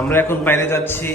আমরা এখন বাইরে যাচ্ছি।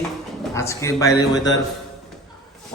আজকে বাইরে ওয়েদার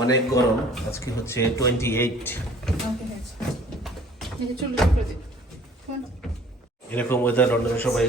অনেক গরম। আজকে হচ্ছে টোয়েন্টি এইট এরকম ওয়েদার লন্ডনে সবাই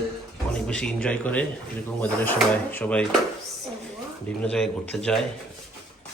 অনেক বেশি এনজয় করে। এরকম ওয়েদারে সবাই সবাই বিভিন্ন জায়গায় ঘুরতে যায়।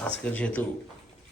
আজকে যেহেতু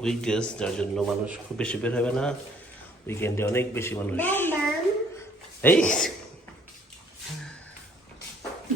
উইকডেজ যার জন্য মানুষ খুব বেশি বের হবে না। উইকেন্ডে অনেক বেশি মানুষ। এই!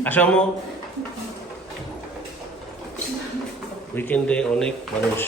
আসামো উইকেন্ডে অনেক মানুষ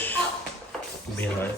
বের হয়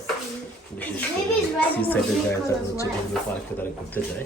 বিশেষ করে সি সাইডে যায় তারপর হচ্ছে বিভিন্ন পার্কে তারা ঘুরতে যায়।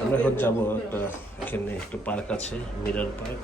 আমরা এখন যাব একটা এখানে একটা পার্ক আছে মিরার পার্ক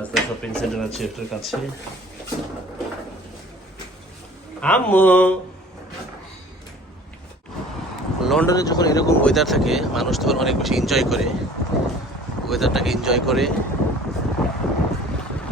আজদা শপিং সেন্টার আছে এটার কাছে। আম্মু! লন্ডনে যখন এরকম ওয়েদার থাকে মানুষ তখন অনেক বেশি এনজয় করে। ওয়েদারটাকে এনজয় করে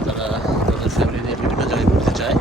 তারা তাদের ফ্যামিলি নিয়ে বিভিন্ন জায়গায় ঘুরতে চায়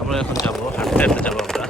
আমরা এখন যাব হাঁটতে হাঁটতে যাব আমরা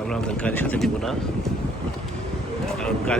আমরা আমাদের গাড়ির সাথে দিব না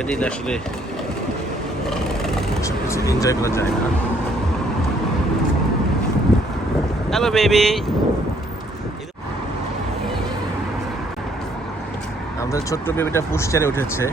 নিলে আসলে সব কিছু এনজয় করা যায় না। হ্যালো বেবি আমাদের ছোট্ট বেবিটা পুষ্চারে উঠেছে।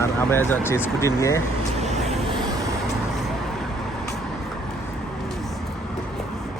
আর আমরা যাচ্ছি স্কুটি নিয়ে।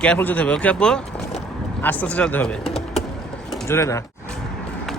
কেয়ারফুল যেতে হবে ওকে আব্বু? আস্তে আস্তে যেতে হবে। জোরে না।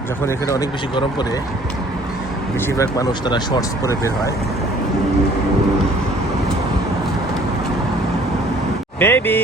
যখন এখানে অনেক বেশি গরম পড়ে বেশিরভাগ মানুষ তারা শর্টস পরে বের হয়। বেবি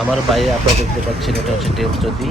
আমার বাইরে আপনারা দেখতে পাচ্ছেন এটা হচ্ছে টেমস নদী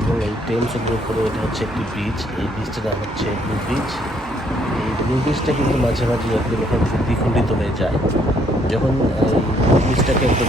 এবং এই টেমস নদীর উপরে এটা হচ্ছে একটি ব্রিজ এই ব্রিজটার নাম হচ্ছে ব্লু ব্রিজ এই ব্লু ব্রিজটা কিন্তু মাঝে মাঝে একদম এখান থেকে দ্বিখণ্ডিত হয়ে যায় যখন এই ব্লু ব্রিজটাকে একদম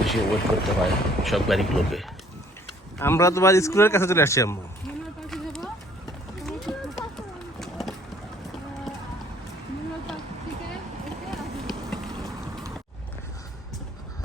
বেশি ওয়েট করতে হয় সব গাড়িগুলোকে। আমরা তোমার স্কুলের কাছে চলে আসছি, আম্মু।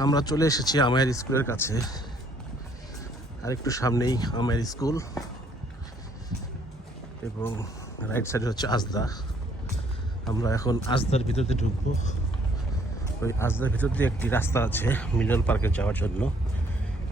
আমরা চলে এসেছি আমায়ের স্কুলের কাছে। আর একটু সামনেই আমায়ের স্কুল এবং রাইট সাইডে হচ্ছে আজদা। আমরা এখন আজদার ভিতর ঢুকবো। ওই আজদার ভিতর দিয়ে একটি রাস্তা আছে মিলন পার্কে যাওয়ার জন্য।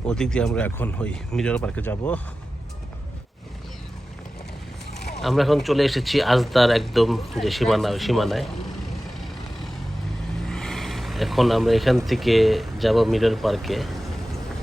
ওদিক দিয়ে আমরা এখন ওই মিলন পার্কে যাব। আমরা এখন চলে এসেছি আজদার একদম যে সীমানা, ওই সীমানায়। এখন আমরা এখান থেকে যাব মিরর পার্কে।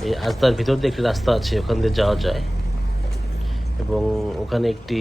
এই আজদার ভিতর দিয়ে একটি রাস্তা আছে, ওখান দিয়ে যাওয়া যায়। এবং ওখানে একটি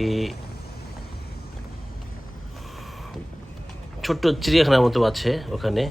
ছোট্ট চিড়িয়াখানার মতো আছে ওখানে।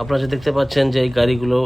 আপনারা যে দেখতে পাচ্ছেন যে এই গাড়িগুলো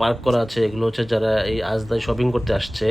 পার্ক করা আছে এগুলো হচ্ছে যারা এই আজদায় শপিং করতে আসছে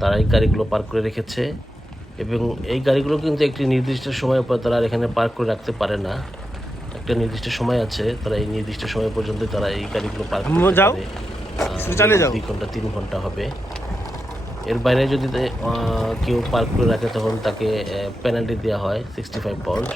তারা এই গাড়িগুলো পার্ক করে রেখেছে। এবং এই গাড়িগুলো কিন্তু একটি নির্দিষ্ট সময় পর তারা এখানে পার্ক করে রাখতে পারে না। একটা নির্দিষ্ট সময় আছে তারা এই নির্দিষ্ট সময় পর্যন্ত তারা এই গাড়িগুলো পার্ক যাও। দুই ঘণ্টা তিন ঘণ্টা হবে। এর বাইরে যদি কেউ পার্ক করে রাখে তখন তাকে পেনাল্টি দেওয়া হয় সিক্সটি ফাইভ পাউন্ড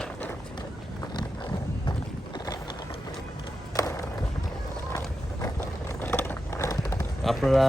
আপনারা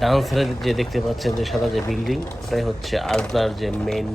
ডান সাইডে যে দেখতে পাচ্ছেন যে সাদা যে বিল্ডিং ওটাই হচ্ছে আজদার যে মেন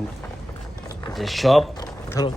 যে শপ ধরো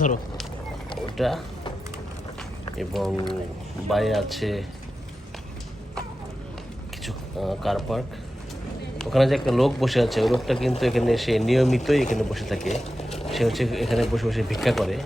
ধরো। ওটা। এবং বাইরে আছে কিছু কার পার্ক ওখানে যে একটা লোক বসে আছে ওই লোকটা কিন্তু এখানে সে নিয়মিতই এখানে বসে থাকে। সে হচ্ছে এখানে বসে বসে ভিক্ষা করে।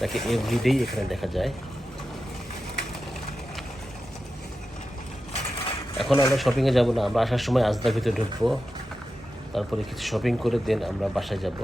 তাকে এভরিডেই এখানে দেখা যায়। এখন আমরা শপিংয়ে যাব না, আমরা আসার সময় আজদার ভিতরে ঢুকবো। তারপরে কিছু শপিং করে দেন আমরা বাসায় যাব।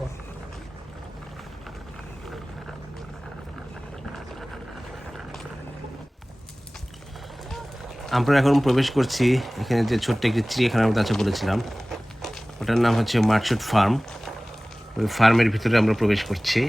আমরা এখন প্রবেশ করছি এখানে যে ছোট্ট একটি চিড়িয়াখানার মতো আছে বলেছিলাম। ওটার নাম হচ্ছে মার্কশুট ফার্ম। ওই ফার্মের ভিতরে আমরা প্রবেশ করছি।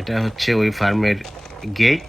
এটা হচ্ছে ওই ফার্মের গেট।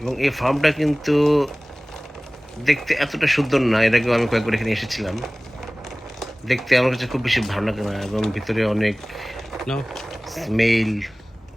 এবং এই ফার্মটা কিন্তু দেখতে এতটা সুন্দর না এর আগেও আমি কয়েকবার এখানে এসেছিলাম। দেখতে আমার কাছে খুব বেশি ভালো লাগে না এবং ভিতরে অনেক স্মেল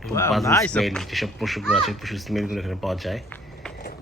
খুব বাজে স্মেল যেসব পশুগুলো আছে পশুর স্মেলগুলো এখানে পাওয়া যায়।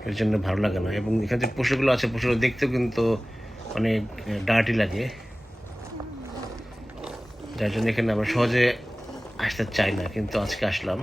এর জন্য ভালো লাগে না এবং এখানে যে পশুগুলো আছে পশুগুলো দেখতেও কিন্তু অনেক ডার্টি লাগে। যার জন্য এখানে আমরা সহজে আসতে চাই না কিন্তু আজকে আসলাম।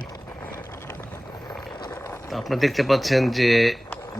তো আপনারা দেখতে পাচ্ছেন যে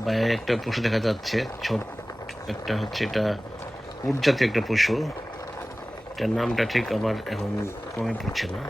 বাইরে একটা পশু দেখা যাচ্ছে, ছোট একটা হচ্ছে এটা উট জাতীয় একটা পশু। এটার নামটা ঠিক আমার এখন মনে পড়ছে না।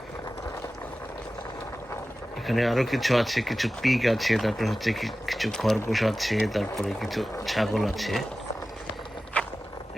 এখানে আরও কিছু আছে, কিছু পিক আছে, তারপরে হচ্ছে কিছু খরগোশ আছে, তারপরে কিছু ছাগল আছে।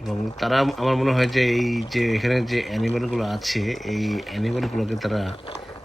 এবং তারা আমার মনে হয় যে এই যে এখানে যে অ্যানিমেলগুলো আছে, এই অ্যানিমেলগুলোকে তারা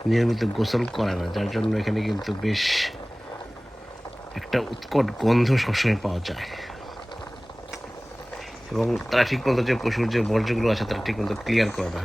নিয়মিত গোসল করে না, যার জন্য এখানে কিন্তু বেশ একটা উৎকট গন্ধ সবসময় পাওয়া যায়। এবং তারা ঠিক মতো যে পশুর যে বর্জ্যগুলো আছে তারা ঠিক মতো ক্লিয়ার করে না।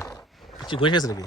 কিছু গেছে নাকি?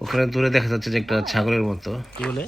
ওখানে দূরে দেখা যাচ্ছে যে একটা ছাগলের মতো। কি বলে?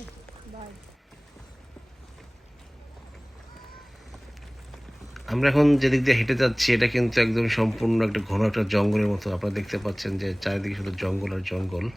আমরা এখন যেদিক দিয়ে হেঁটে যাচ্ছি এটা কিন্তু একদম সম্পূর্ণ একটা ঘন একটা জঙ্গলের মতো। আপনারা দেখতে পাচ্ছেন যে চারিদিকে শুধু জঙ্গল আর জঙ্গল।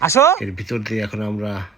আসো! এর ভিতর দিয়ে এখন আমরা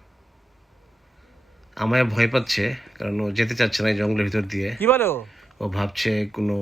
আমায় ভয় পাচ্ছে কারণ ও যেতে চাচ্ছে না এই জঙ্গলের ভিতর দিয়ে। কি বলো ও? ভাবছে কোনো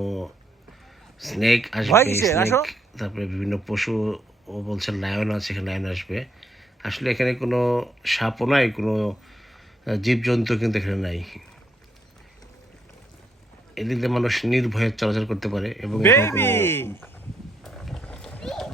স্নেক আসবে? স্নেক। তারপরে বিভিন্ন পশু ও বলছে লায়ন আছে এখানে লায়ন আসবে। আসলে এখানে কোনো সাপও নাই কোনো জীবজন্তু কিন্তু এখানে নাই। এদিক দিয়ে মানুষ নির্ভয়ে চলাচল করতে পারে এবং বেবি কোনো-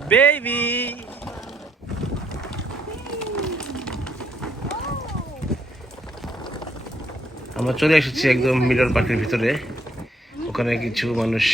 বেবি আমরা চলে এসেছি একদম মিলর পার্কের ভিতরে। ওখানে কিছু মানুষ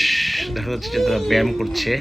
দেখা যাচ্ছে যে তারা ব্যায়াম করছে।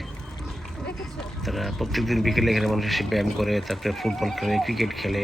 তারা প্রত্যেকদিন বিকেলে এখানে মানুষ এসে ব্যায়াম করে তারপরে ফুটবল খেলে ক্রিকেট খেলে।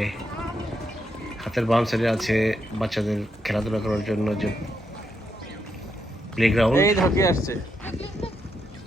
হাতের বাম সাইডে আছে বাচ্চাদের খেলাধুলা করার জন্য যে প্লেগ্রাউন্ড আসছে।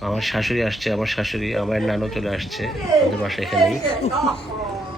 আমার শাশুড়ি আসছে আমার শাশুড়ি আমার নানও চলে আসছে। তাদের বাসা এখানেই।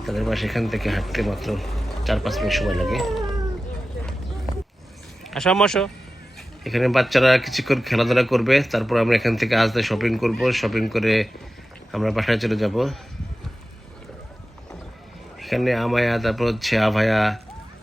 তাদের বাসা এখান থেকে হাঁটতে মাত্র চার পাঁচ মিনিট সময় লাগে। আসো আসো এখানে বাচ্চারা কিছুক্ষণ খেলাধুলা করবে তারপর আমরা এখান থেকে আসতে শপিং করব। শপিং করে আমরা বাসায় চলে যাব। এখানে আমায়া তারপর হচ্ছে আভায়া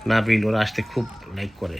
নাবিল ওরা আসতে খুব লাইক করে।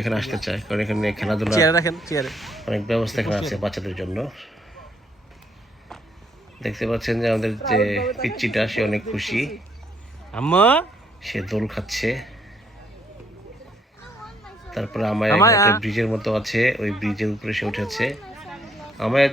এখানে আসতে চায় কারণ এখানে খেলাধুলা অনেক ব্যবস্থা এখানে আছে বাচ্চাদের জন্য। দেখতে পাচ্ছেন যে আমাদের যে পিচ্চিটা সে অনেক খুশি। আম্মা? সে দোল খাচ্ছে। তারপরে আমার একটা ব্রিজের মতো আছে ওই ব্রিজের উপরে সে উঠেছে। আমার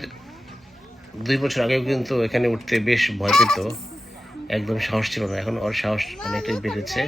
দুই বছর আগেও কিন্তু এখানে উঠতে বেশ ভয় পেত। একদম সাহস ছিল না। এখন ওর সাহস অনেকটাই বেড়েছে.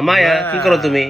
আমায়া কি করো তুমি?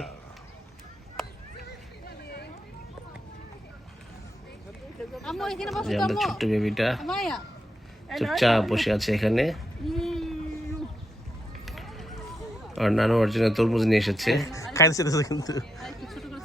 আম্মু এখানে বসো যে তো আমাদের আম্মু। ছোট্ট বেবিটা চুপচাপ বসে আছে এখানে। আর নানু ওর জন্য তরমুজ নিয়ে এসেছে। কিন্তু।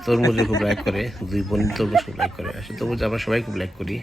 তরমুজ খুব লাইক করে দুই বোন তরমুজ খুব লাইক করে। আসলে তরমুজ আমরা সবাই খুব লাইক করি।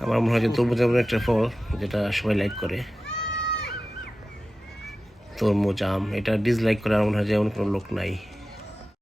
আমার মনে হয় যে তরমুজ এমন একটা ফল যেটা সবাই লাইক করে। তরমুজ আম এটা ডিসলাইক করে আমার মনে হয় যে এমন কোনো লোক নাই।